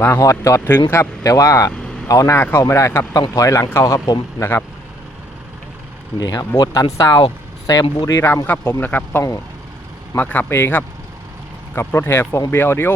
มาฮอดจอดถึงครับ แต่ว่าเอาหน้าเข้าไม่ได้ครับ ต้องถอยหลังเข้าครับผมนะครับนี่ครับโบตันซาวแซมบุรีรัมครับผมนะครับ ต้องมาขับเองครับ กับรถแห่ฟองเบียร์ออดิโอ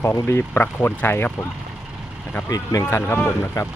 ของดีประโคนชัยครับผมนะครับ อีกหนึ่งคันครับผมนะครับ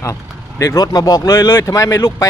เอาเด็กรถมาบอกเลยเลยทำไมไม่ลุกไป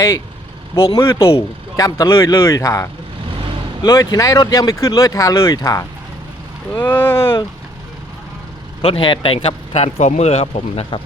โบกมือตู่จำตะเลยเลยท่าเลยที่ไหนรถยังไม่ขึ้นเลยท่าเลยท่าเออ รถแห่แต่งครับทรานส์ฟอร์เมอร์ครับผมนะครับ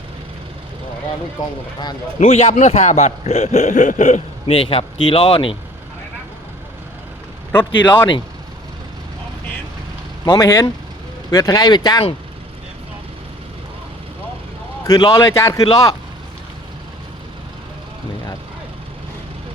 ว่าลูกกองกับทานก่อนหนูยับเนื้อทาบัตร นี่ครับ กี่ล้อนี่ รถกี่ล้อนี่ มองไม่เห็น เวียดทางไงไปจังขึ้นล้อเลยจานขึ้นล้อ นี่ครับ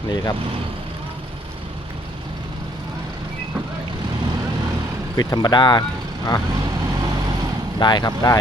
นี่ครับ คือธรรมดา อะ ได้ครับได้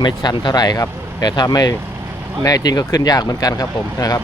ไม่ชันเท่าไหร่ครับ แต่ถ้าไม่แน่จริงก็ขึ้นยากเหมือนกันครับผมนะครับ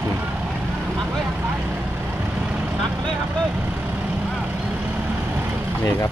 นี่ครับ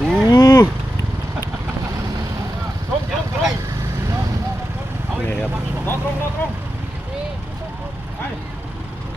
อู้นี่ครับ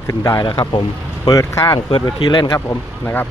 ขึ้นได้แล้วครับผม เปิดข้างเปิดเวทีเล่นครับผมนะครับ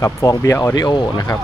กับฟองเบียร์ออดิโอนะครับ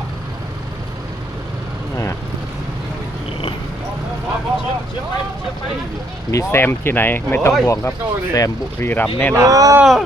มีแซมที่ไหนไม่ต้องห่วงครับ แซมบุรีรัมย์แน่นอน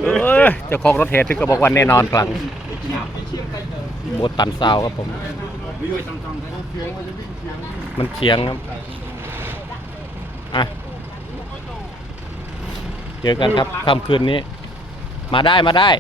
เออเจ้าของรถเหตุถึงก็บอกว่าแน่นอนครั้งโบตันซาวครับผมเสียงมันจะวิ่งเสียงมันเฉียงครับ อะ เจอกันครับค่ำคืนนี้ มาได้มาได้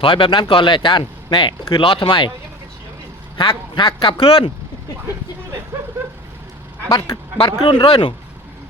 ถอยแบบนั้นก่อนเลยจานแน่คือล้อทำไมหักหักกลับคืนบัดบัดครุ่นร้อยหนู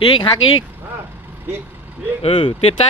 อีกหักอีกเออติดใจ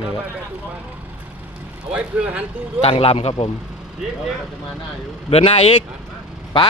นี่ครับเอาไว้เพื่อหันตู้ด้วยตั้งลำครับผม เดินหน้าอีก ไป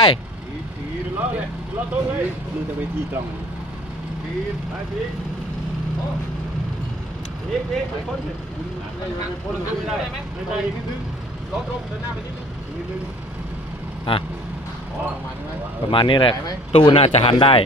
มึงจะไปที่กล้องปี นไปปีนคนไม่ได้ไม่ได้นิดนึงรถลงเดินหน้าไปนิดนึงนิดนึงอะประมาณนี้ไหมประมาณนี้แหละ ตู้น่าจะหันได้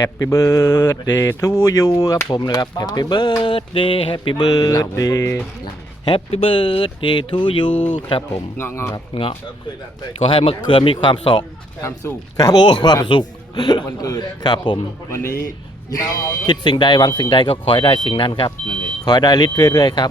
Happy birthday to you ครับผมนะครับ Happy birthday Happy birthday Happy birthday to you ครับผมเงาะเงาะครับเงาะก็ให้มะเขือมีความสอกทำสู้ครับโอ้ความสุขวันเกิดครับผม วันนี้ คิดสิ่งใดหวังสิ่งใดก็ขอให้ได้สิ่งนั้นครับ นั่นแหละ ขอให้ได้ลิตรเรื่อยๆครับ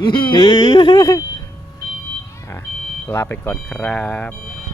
อะลาไปก่อนครับ